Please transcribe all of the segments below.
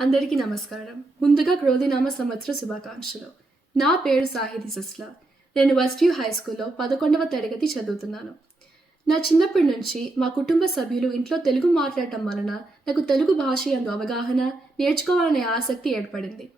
అందరికీ నమస్కారం. ముందుగా క్రోధినామ సంవత్సర శుభాకాంక్షలు. నా పేరు సాహితీ సిస్ల. నేను వెస్ట్వ్యూ హై స్కూల్లో పదకొండవ తరగతి చదువుతున్నాను. నా చిన్నప్పటి నుంచి మా కుటుంబ సభ్యులు ఇంట్లో తెలుగు మాట్లాడటం వలన నాకు తెలుగు భాష యందు అవగాహన నేర్చుకోవాలనే ఆసక్తి ఏర్పడింది.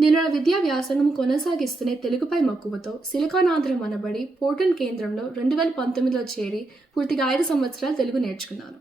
నేను నా విద్యా వ్యాసంగం కొనసాగిస్తూనే తెలుగుపై మక్కువతో సిలికానాంధ్రం అనబడి పోర్టల్ కేంద్రంలో రెండు వేల పంతొమ్మిదిలో చేరి పూర్తిగా ఐదు సంవత్సరాలు తెలుగు నేర్చుకున్నాను.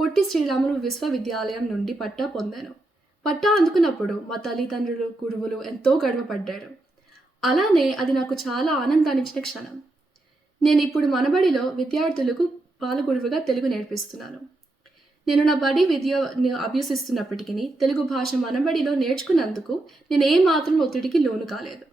పొట్టి శ్రీరాములు విశ్వవిద్యాలయం నుండి పట్టా పొందాను. పట్టా అందుకున్నప్పుడు మా తల్లిదండ్రులు గురువులు ఎంతో గర్వపడ్డారు. అలానే అది నాకు చాలా ఆనందాన్నిచ్చిన క్షణం. నేను ఇప్పుడు మనబడిలో విద్యార్థులకు పాలగురువుగా తెలుగు నేర్పిస్తున్నాను. నేను నా బడి విద్యను అభ్యసిస్తున్నప్పటికీ తెలుగు భాష మనబడిలో నేర్చుకున్నందుకు నేను ఏమాత్రం ఒత్తిడికి లోను కాలేదు.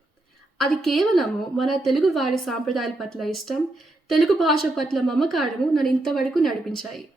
అది కేవలము మన తెలుగు వారి సాంప్రదాయాల పట్ల ఇష్టం తెలుగు భాష పట్ల మమకారము నన్ను ఇంతవరకు నడిపించాయి.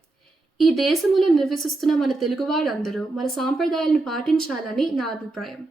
ఈ దేశంలో నివసిస్తున్న మన తెలుగువారందరూ మన సాంప్రదాయాలను పాటించాలని నా అభిప్రాయం.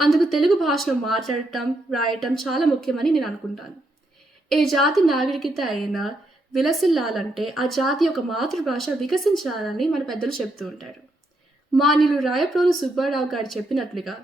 అందుకు తెలుగు భాషలో మాట్లాడటం రాయటం చాలా ముఖ్యమని నేను అనుకుంటాను. ఏ జాతి నాగరికత అయినా విలసిల్లాలంటే ఆ జాతి యొక్క మాతృభాష వికసించాలని మన పెద్దలు చెప్తూ ఉంటారు. మానిలు రాయప్రోలు సుబ్బారావు గారు చెప్పినట్లుగా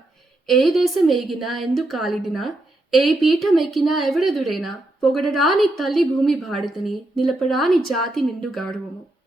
ఏ దేశం ఎగినా ఎందుకు కాలిడినా ఏ పీఠం ఎక్కినా ఎవడెదురైనా పొగడరాని తల్లి భూమి భారతిని నిలపరాని జాతి నిండు గౌరవము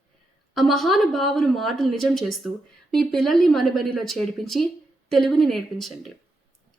ఆ మహానుభావుని మాటలు నిజం చేస్తూ మీ పిల్లల్ని మనబడిలో చేర్పించి తెలుగుని నేర్పించండి.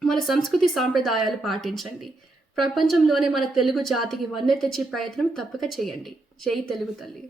మన సంస్కృతి సాంప్రదాయాలు పాటించండి. ప్రపంచంలోనే మన తెలుగు జాతికి వన్నె తెచ్చే ప్రయత్నం తప్పక చేయండి. జై తెలుగు తల్లి.